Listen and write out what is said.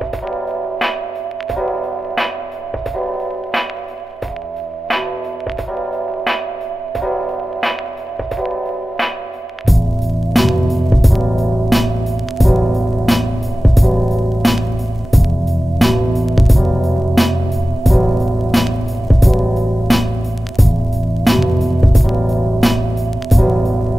Bye.